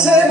Gece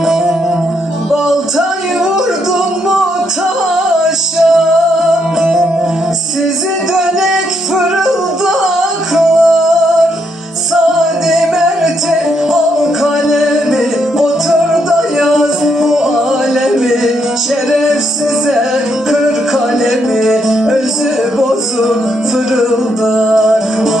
fırıldaklar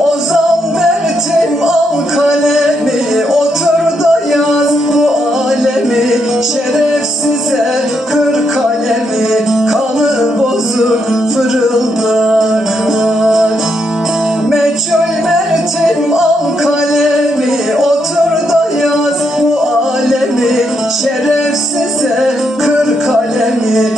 Ozan Mert'im al kalemi Otur da yaz bu alemi. Şerefsize kır kalemi Kanı bozuk fırıldak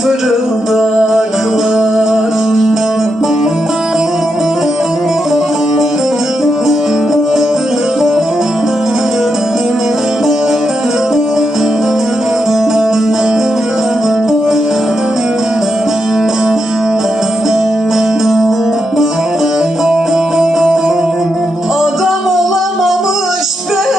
fırıldar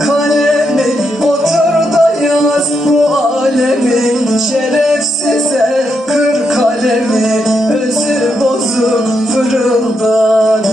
Kalemi otur da yaz bu alemi Şerefsize kır kalemi. Özü bozuk fırıldanlar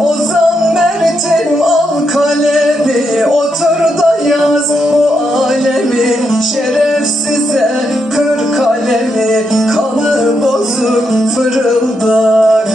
Ozan Mert'im al kalemi otur da yaz bu alemi Şerefsize kır kalemi. Kanı bozuk fırıldanlar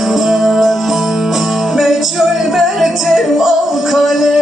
Meçhul Mert'im al kalemi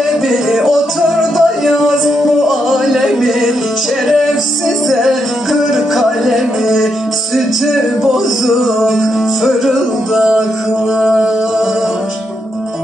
Sütü bozuk fırıldaklar.